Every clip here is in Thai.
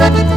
แน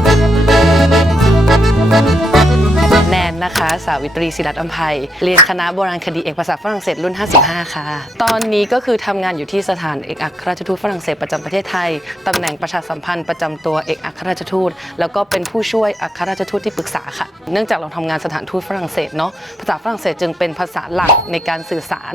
นะคะ สาวิตรีศิรัตน์อัมภัยเรียนคณะโบราณคดีเอกภาษาฝรั่งเศสรุ่น 55 ค่ะ ตอนนี้ก็คือทำงานอยู่ที่สถานเอกอัครราชทูตฝรั่งเศสประจำประเทศไทยตำแหน่งประชาสัมพันธ์ประจำตัวเอกอัครราชทูต แล้วก็เป็นผู้ช่วยอัครราชทูตที่ปรึกษาค่ะ เนื่องจากเราทำงานสถานทูตฝรั่งเศสเนาะ ภาษาฝรั่งเศสจึงเป็นภาษาหลักในการสื่อสาร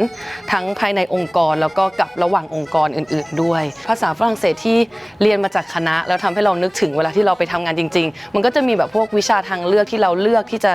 ทั้งภายในองค์กรแล้วก็กับระหว่างองค์กรอื่น ๆ ด้วย ภาษาฝรั่งเศสที่เรียนมาจากคณะ แล้วทำให้เรานึกถึงเวลาที่เราไปทำงานจริง ๆ มันก็จะมีแบบพวกวิชาทางเลือกที่เราเลือกที่จะ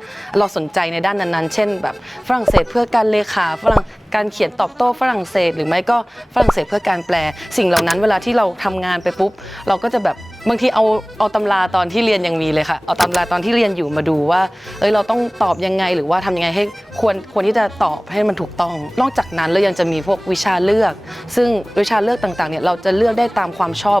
เราสนใจในด้านนั้นๆ เช่น แบบฝรั่งเศสเพื่อการเลขาฝรั่งการเขียนตอบโต้ฝรั่งเศส หรือไม่ก็ฝรั่งเศสเพื่อการแปล สิ่งเหล่านั้นเวลาที่เราทำงานไปปุ๊บ เราก็จะแบบบางทีเอาเอาตำราตอนที่เรียนยังมีเลยค่ะ เอาตำราตอนที่เรียนอยู่มาดูว่า เอ้ยเราต้องตอบยังไงหรือว่าทำยังไงให้ควรควรที่จะตอบให้มันถูกต้อง นอกจากนั้นเรายังจะมีพวกวิชาเลือก ซึ่งวิชาเลือกต่างๆเนี่ยเราจะเลือกได้ตามความชอบ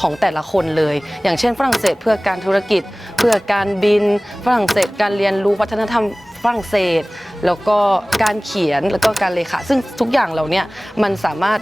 ของแต่ละคนเลย อย่างเช่นฝรั่งเศสเพื่อการธุรกิจ เพื่อการบิน ฝรั่งเศสการเรียนรู้วัฒนธรรมฝรั่งเศส แล้วก็การเขียนแล้วก็การเลขา ซึ่งทุกอย่างเราเนี่ยมันสามารถ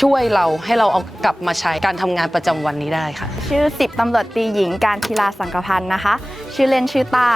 ช่วยเราให้เราเอากลับมาใช้การทำงานประจำวันนี้ได้ค่ะ ชื่อ10ตำรวจตรีหญิงการทีลาสังกพันธ์นะคะ ชื่อเล่นชื่อต้า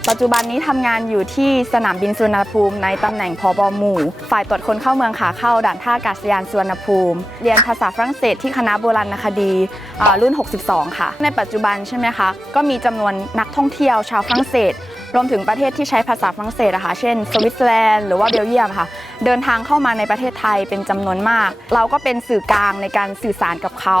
ปัจจุบันนี้ทำงานอยู่ที่สนามบินสุวรรณภูมิ ในตำแหน่งพบหมู่ ฝ่ายตรวจคนเข้าเมืองขาเข้าด่านท่าอากาศยานสุวรรณภูมิ เรียนภาษาฝรั่งเศสที่คณะโบราณคดีอ่ารุ่น 62 ค่ะ ในปัจจุบันใช่ไหมคะ ก็มีจำนวนนักท่องเที่ยวชาวฝรั่งเศส รวมถึงประเทศที่ใช้ภาษาฝรั่งเศสอะค่ะ เช่น สวิตเซอร์แลนด์หรือว่าเบลเยียมค่ะเดินทางเข้ามาในประเทศไทยเป็นจำนวนมาก เราก็เป็นสื่อกลางในการสื่อสารกับเขา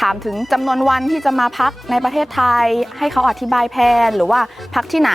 ถามถึงจำนวนวันที่จะมาพักในประเทศไทย ให้เขาอธิบายแผนหรือว่าพักที่ไหน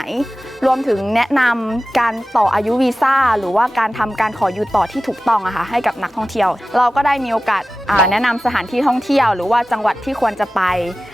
รวมถึงแนะนำการต่ออายุวีซ่า หรือว่าการทำการขออยู่ต่อที่ถูกต้องอะค่ะให้กับนักท่องเที่ยว เราก็ได้มีโอกาสแนะนำสถานที่ท่องเที่ยว หรือว่าจังหวัดที่ควรจะไป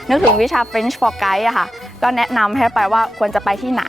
นึกถึงวิชา French for Guide อะค่ะ ก็แนะนำให้ไปว่าควรจะไปที่ไหน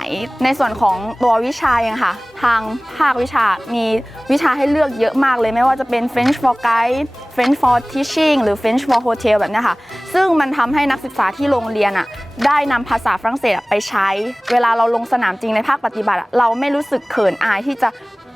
ในส่วนของตัววิชาเองค่ะ ทางภาควิชามีวิชาให้เลือกเยอะมากเลย ไม่ว่าจะเป็น French for Guide French for Teaching หรือ French for Hotel แบบนี้ค่ะ ซึ่งมันทำให้นักศึกษาที่โรงเรียนอะได้นำภาษาฝรั่งเศสไปใช้ เวลาเราลงสนามจริงในภาคปฏิบัติ เราไม่รู้สึกเขินอายที่จะ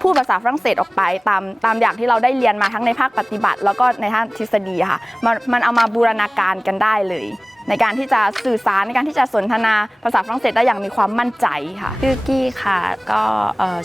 พูดภาษาฝรั่งเศสออกไปตามตามอย่างที่เราได้เรียนมาทั้งในภาคปฏิบัติ แล้วก็ในทางทฤษฎีค่ะ มันมันเอามาบูรณาการกันได้เลย ในการที่จะสื่อสารในการที่จะสนทนาภาษาฝรั่งเศสได้อย่างมีความมั่นใจค่ะชื่อกี้ค่ะก็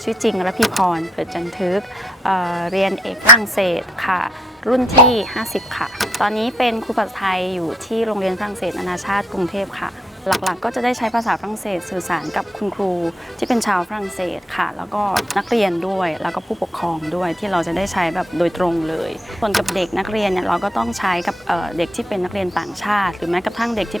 ชื่อจริงรพีพรเผิดจันทึกเเรียนเอกฝรั่งเศสค่ะ รุ่นที่ 50 ค่ะ ตอนนี้เป็นครูภาษาไทยอยู่ที่โรงเรียนฝรั่งเศสนานาชาติกรุงเทพค่ะ หลักๆ ก็จะได้ใช้ภาษาฝรั่งเศสสื่อสารกับคุณครูที่เป็นชาวฝรั่งเศสค่ะ แล้วก็นักเรียนด้วย แล้วก็ผู้ปกครองด้วยที่เราจะได้ใช้แบบโดยตรงเลย ส่วนกับเด็กนักเรียนเนี่ยเราก็ต้องใช้กับเเด็กที่เป็นนักเรียนต่างชาติ หรือแม้กระทั่งเด็กที่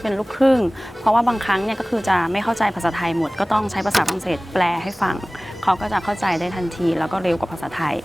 เป็นลูกครึ่ง เพราะว่าบางครั้งเนี่ยก็คือจะไม่เข้าใจภาษาไทยหมด ก็ต้องใช้ภาษาฝรั่งเศสแปลให้ฟัง เขาก็จะเข้าใจได้ทันที แล้วก็เร็วกว่าภาษาไทย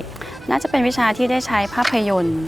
น่าจะเป็นวิชาที่ได้ใช้ภาพยนตร์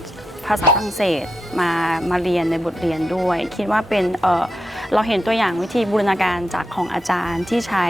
ภาษาฝรั่งเศสมามาเรียนในบทเรียนด้วย คิดว่าเป็นเอ่อ เราเห็นตัวอย่างวิธีบูรณาการจากของอาจารย์ที่ใช้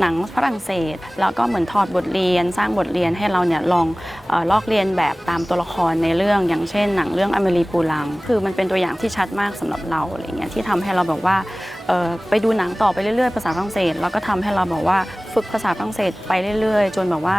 หนังฝรั่งเศส แล้วก็เหมือนถอดบทเรียน สร้างบทเรียนให้เราเนี่ยลองอลอกเรียนแบบตามตัวละครในเรื่อง อย่างเช่น หนังเรื่องอเมรีปูลัง คือมันเป็นตัวอย่างที่ชัดมากสำหรับเราอะไรเงี้ยที่ทำให้เราแบบว่าไปดูหนังต่อไปเรื่อยๆภาษาฝรั่งเศส แล้วก็ทำให้เราแบบว่าฝึกภาษาฝรั่งเศสไปเรื่อยๆ จนแบบว่า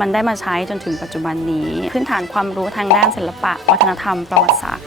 มันได้มาใช้จนถึงปัจจุบันนี้ พื้นฐานความรู้ทางด้านศิลปะ วัฒนธรรมประวัติศาสตร์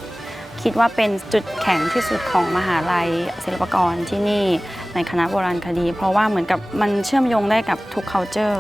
คิดว่าเป็นจุดแข็งที่สุดของมหาลัยศิลปากรที่นี่ในคณะโบราณคดี เพราะว่าเหมือนกับมันเชื่อมโยงได้กับทุก culture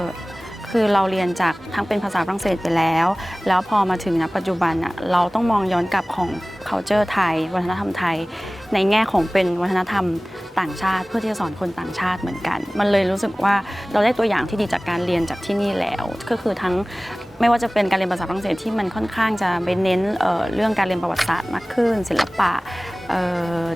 คือเราเรียนจากทั้งเป็นภาษาฝรั่งเศสไปแล้ว แล้วพอมาถึงณปัจจุบันอะเราต้องมองย้อนกลับของ culture ไทย วัฒนธรรมไทย ในแง่ของเป็นวัฒนธรรมต่างชาติ เพื่อที่จะสอนคนต่างชาติเหมือนกัน มันเลยรู้สึกว่าเราได้ตัวอย่างที่ดีจากการเรียนจากที่นี่แล้ว ก็คือทั้ง ไม่ว่าจะเป็นการเรียนภาษาฝรั่งเศสที่มันค่อนข้างจะไปเน้นเเรื่องการเรียนประวัติศาสตร์มากขึ้น ศิลปะ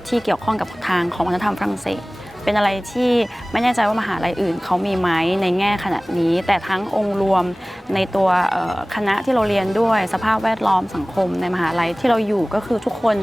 ที่เกี่ยวข้องกับทางของวัฒนธรรมฝรั่งเศส เป็นอะไรที่ไม่แน่ใจว่ามหาลัยอื่นเขามีไหมในแง่ขนาดนี้ แต่ทั้งองค์รวมในตัวคณะที่เราเรียนด้วยสภาพแวดล้อมสังคมในมหาลัยที่เราอยู่ก็คือทุกคน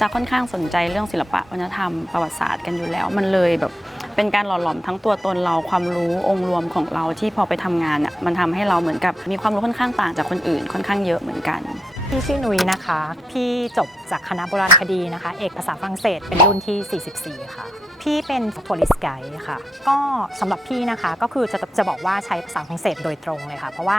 จะค่อนข้างสนใจเรื่องศิลปะวัฒนธรรมประวัติศาสตร์กันอยู่แล้ว มันเลยแบบ เป็นการหล่อหลอมทั้งตัวตนเราความรู้องค์รวมของเราที่พอไปทำงานอะมันทำให้เราเหมือนกับมีความรู้ค่อนข้างต่างจากคนอื่น ค่อนข้างเยอะเหมือนกันพี่ชื่อนุ้ยนะคะ พี่จบจากคณะโบราณคดีนะคะ เอกภาษาฝรั่งเศสเป็นรุ่นที่ 44 ค่ะ พี่เป็น police guide ค่ะ ก็สำหรับพี่นะคะก็คือจะจะบอกว่าใช้ภาษาฝรั่งเศสโดยตรงเลยค่ะ เพราะว่า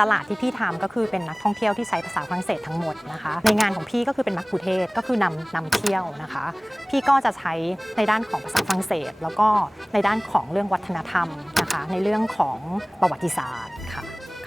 ตลาดที่พี่ทำก็คือเป็นนักท่องเที่ยวที่ใช้ภาษาฝรั่งเศสทั้งหมดนะคะ ในงานของพี่ก็คือเป็นมักคุเทศก์ก็คือนำนำเที่ยวนะคะ พี่ก็จะใช้ในด้านของภาษาฝรั่งเศส แล้วก็ในด้านของเรื่องวัฒนธรรมนะคะ ในเรื่องของประวัติศาสตร์ค่ะ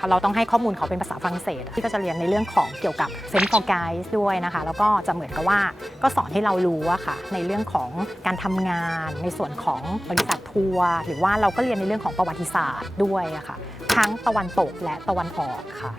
เราต้องให้ข้อมูลเขาเป็นภาษาฝรั่งเศสที่ก็จะเรียนในเรื่องของเกี่ยวกับเซนต์ฟอร์ไกส์ด้วยนะคะ แล้วก็จะเหมือนกับว่าก็สอนให้เรารู้อะค่ะ ในเรื่องของการทำงาน ในส่วนของบริษัททัวร์หรือว่าเราก็เรียนในเรื่องของประวัติศาสตร์ด้วยอะค่ะทั้งตะวันตกและตะวันออกค่ะ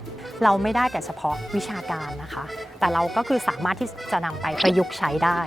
เราไม่ได้แต่เฉพาะวิชาการนะคะ แต่เราก็คือสามารถที่จะนำไปประยุกต์ใช้ได้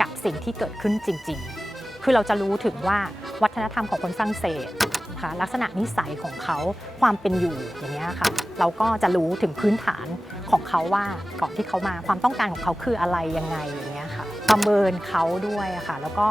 กับสิ่งที่เกิดขึ้นจริง ๆ คือเราจะรู้ถึงว่า วัฒนธรรมของคนฝรั่งเศสนะคะลักษณะนิสัยของเขาความเป็นอยู่อย่างเงี้ยค่ะ เราก็จะรู้ถึงพื้นฐานของเขาว่าก่อนที่เขามาความต้องการของเขาคืออะไรยังไงอย่างเงี้ยค่ะประเมินเขาด้วยค่ะ แล้วก็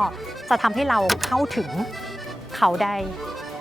จะทำให้เราเข้าถึงเขาได้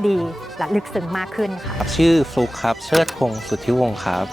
ดีและลึกซึ้งมากขึ้นค่ะชื่อฟลุกครับเชิดพงศ์สุทธิวงศ์ครับ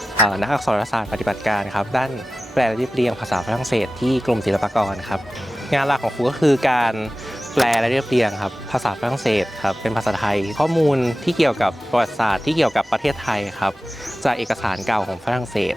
นักอักษรศาสตร์ปฏิบัติการครับ ด้านแปลและเรียบเรียงภาษาฝรั่งเศสที่กรมศิลปากรครับ งานหลักของฟลุกก็คือการ แปลและเรียบเรียงครับ ภาษาฝรั่งเศสครับ เป็นภาษาไทย ข้อมูลที่เกี่ยวกับประวัติศาสตร์ที่เกี่ยวกับประเทศไทยครับ จากเอกสารเก่าของฝรั่งเศส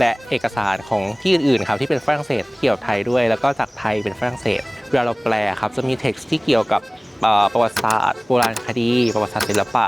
และเอกสารของที่อื่นๆครับที่เป็นฝรั่งเศสเกี่ยวกับไทยด้วย แล้วก็จากไทยเป็นฝรั่งเศสเวลาเราแปลครับจะมีเท็กซ์ที่เกี่ยวกับประวัติศาสตร์โบราณคดี ประวัติศาสตร์ศิลปะ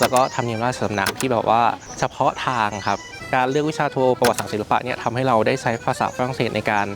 แล้วก็ทำเนียมราชสำนักที่แบบว่าเฉพาะทางครับ การเลือกวิชาโทประวัติศาสตร์ศิลปะเนี่ยทำให้เราได้ใช้ภาษาฝรั่งเศสในการ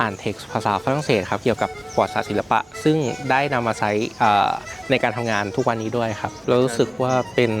อ่านเท็กซ์ภาษาฝรั่งเศสครับเกี่ยวกับประวัติศาสตร์ศิลปะ ซึ่งได้นำมาใช้ในการทำงานทุกวันนี้ด้วยครับเรารู้สึกว่าเป็น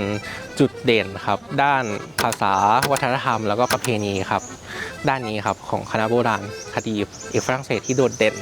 จุดเด่นครับด้านภาษาวัฒนธรรม แล้วก็ประเพณีครับด้านนี้ครับของคณะโบราณคดีเอกฝรั่งเศสที่โดดเด่น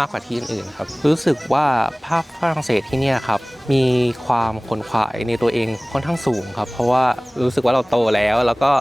มากกว่าที่อื่นๆครับ รู้สึกว่าภาพฝรั่งเศสที่นี่ครับ มีความขนขวายในตัวเองค่อนข้างสูงครับ เพราะว่ารู้สึกว่าเราโตแล้วแล้วก็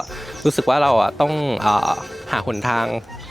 รู้สึกว่าเราอะต้องอหาหนทาง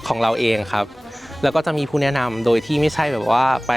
ของเราเองครับ แล้วก็จะมีผู้แนะนำโดยที่ไม่ใช่แบบว่าไป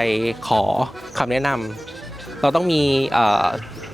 ขอคำแนะนำเราต้องมี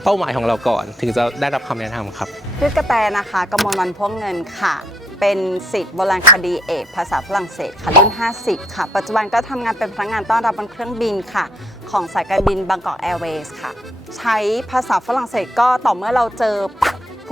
เป้าหมายของเราก่อน ถึงจะได้รับคำแนะนำครับชื่อกระแตนะคะกมลวันพ่วงเงินค่ะเป็นสิทธิ์โบราณคดีเอกภาษาฝรั่งเศสค่ะรุ่น 50 ค่ะ ปัจจุบันก็ทำงานเป็นพนักงานต้อนรับบนเครื่องบินค่ะ ของสายการบินบางกอกแอร์เวย์สค่ะ ใช้ภาษาฝรั่งเศสก็ต่อเมื่อเราเจอ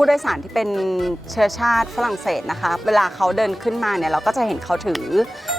ผู้โดยสารที่เป็นเชื้อชาติฝรั่งเศสนะคะ เวลาเขาเดินขึ้นมาเนี่ยเราก็จะเห็นเขาถือ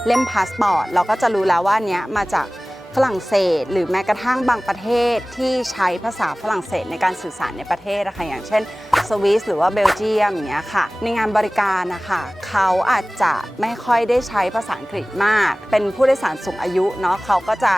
เล่มพาสปอร์ตเราก็จะรู้แล้วว่าเนี้ยมาจากฝรั่งเศส หรือแม้กระทั่งบางประเทศที่ใช้ภาษาฝรั่งเศสในการสื่อสารในประเทศนะคะอย่างเช่นสวิสหรือว่าเบลเยียมอย่างเงี้ยค่ะ ในงานบริการนะคะเขาอาจจะไม่ค่อยได้ใช้ภาษาอังกฤษมาก เป็นผู้โดยสารสูงอายุเนาะเขาก็จะ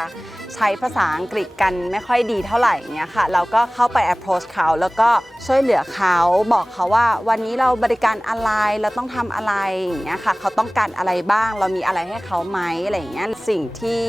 ใช้ภาษาอังกฤษกันไม่ค่อยดีเท่าไหร่เงี้ยค่ะเราก็เข้าไป approach เขาแล้วก็ช่วยเหลือเขาบอกเขาว่า วันนี้เราบริการอะไรเราต้องทำอะไรอย่างเงี้ยค่ะเขาต้องการอะไรบ้าง เรามีอะไรให้เขาไหมอะไรอย่างเงี้ยสิ่งที่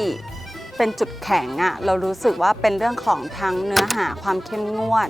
เป็นจุดแข็งอะเรารู้สึกว่าเป็นเรื่องของทั้งเนื้อหาความเข้มงวด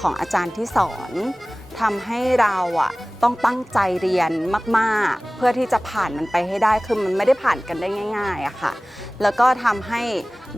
ของอาจารย์ที่สอน ทำให้เราอะ่ะต้องตั้งใจเรียนมากๆ เพื่อที่จะผ่านมันไปให้ได้คือมันไม่ได้ผ่านกันได้ง่ายๆอะค่ะ แล้วก็ทำให้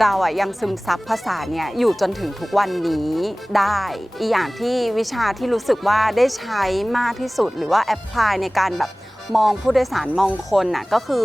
เราอะยังซึมซับภาษาเนี่ยอยู่จนถึงทุกวันนี้ได้ อีกอย่างที่วิชาที่รู้สึกว่าได้ใช้มากที่สุด หรือว่าแอพพลายในการแบบมองผู้โดยสารมองคนน่ะก็คือ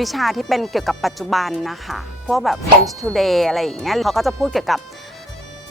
วิชาที่เป็นเกี่ยวกับปัจจุบันนะคะ พวกแบบ French Today อะไรอย่างเงี้ยเขาก็จะพูดเกี่ยวกับ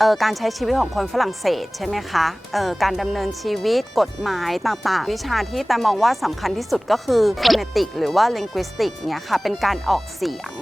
อ่อการใช้ชีวิตของคนฝรั่งเศสใช่ไหมคะเอ่อการดำเนินชีวิตกฎหมายต่างๆ วิชาที่แต่มองว่าสำคัญที่สุดก็คือ phonetic หรือว่า linguistic เนี่ยค่ะเป็นการออกเสียง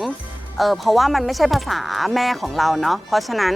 เออเพราะว่ามันไม่ใช่ภาษาแม่ของเราเนาะเพราะฉะนั้น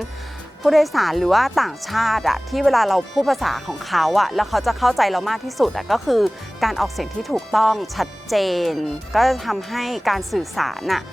ผู้โดยสารหรือว่าต่างชาติอะที่เวลาเราพูดภาษาของเขาอะแล้วเขาจะเข้าใจเรามากที่สุดอะก็คือการออกเสียงที่ถูกต้องชัดเจน ก็จะทำให้การสื่อสารอะ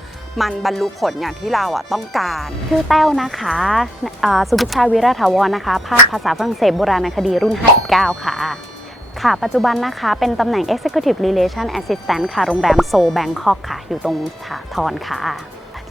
มันบรรลุผลอย่างที่เราอะต้องการ ชื่อแต้วนะคะสุพิชาวิราถาวรนะคะ ภาคภาษาฝรั่งเศสโบราณคดีรุ่น 59 ค่ะ ค่ะ ปัจจุบันนะคะเป็นตำแหน่ง Executive Relation Assistant ค่ะ โรงแรมโซแบงคอกค่ะ อยู่ตรงถาทรค่ะ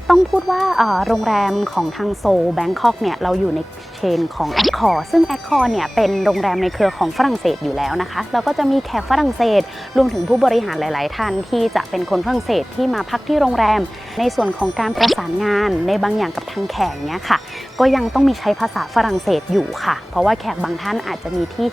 ต้องพูดว่าโรงแรมของทางโซแบงคอกเนี่ยเราอยู่ในเชนของ a c c o r ซึ่ง a c c o r เนี่ยเป็นโรงแรมในเครือของฝรั่งเศสอยู่แล้วนะคะแล้วก็จะมีแขกฝรั่งเศสรวมถึงผู้บริหารหลาย ๆ ท่านที่จะเป็นคนฝรั่งเศสที่มาพักที่โรงแรม ในส่วนของการประสานงานในบางอย่างกับทางแขกเนี่ยค่ะ ก็ยังต้องมีใช้ภาษาฝรั่งเศสอยู่ค่ะ เพราะว่าแขกบางท่านอาจจะมีที่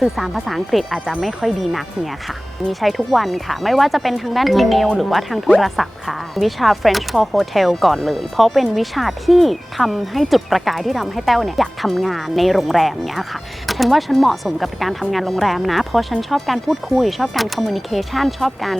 สื่อสารภาษาอังกฤษอาจจะไม่ค่อยดีนักเนี่ยค่ะ มีใช้ทุกวันค่ะ ไม่ว่าจะเป็นทางด้านอีเมล หรือว่าทางโทรศัพท์ค่ะ วิชา French for Hotel ก่อนเลย เพราะเป็นวิชาที่ทำให้จุดประกายที่ทำให้แต้วเนี่ยอยากทำงานในโรงแรมเนี่ยค่ะ ฉันว่าฉันเหมาะสมกับการทำงานโรงแรมนะ เพราะฉันชอบการพูดคุย ชอบการคอมมูนิเคชันชอบการ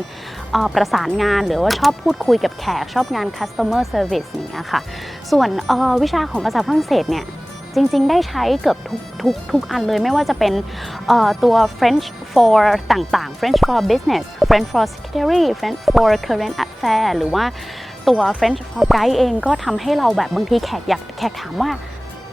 เอ่อประสานงานหรือว่าชอบพูดคุยกับแขก ชอบงาน customer service อย่างเงี้ยค่ะ ส่วนเอ่อวิชาของภาษาฝรั่งเศสเนี่ย จริง ๆ ได้ใช้เกือบทุกทุกทุกอันเลยไม่ว่าจะเป็นตัว French for ต่างๆ French for business French for secretary French for current affair หรือว่าตัว French for guide เองก็ทำให้เราแบบบางทีแขกอยากแขกถามว่า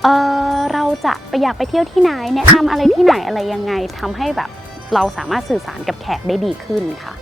เออเราจะไปอยากไปเที่ยวที่ไหนแนะนำอะไรที่ไหนอะไรยังไงทำให้แบบเราสามารถสื่อสารกับแขกได้ดีขึ้นค่ะ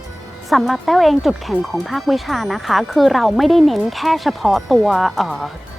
สำหรับแต้วเองจุดแข็งของภาควิชานะคะ คือเราไม่ได้เน้นแค่เฉพาะตัว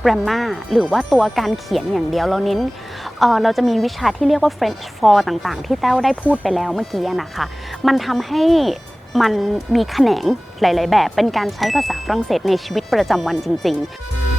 แกรมมาหรือว่าตัวการเขียนอย่างเดียวเราเน้นเเราจะมีวิชาที่เรียกว่า French for ต่างๆ ที่แต้วได้พูดไปแล้วเมื่อกี้นะคะ มันทำให้มันมีแขนงหลาย ๆ แบบเป็นการใช้ภาษาฝรั่งเศสในชีวิตประจำวันจริง ๆ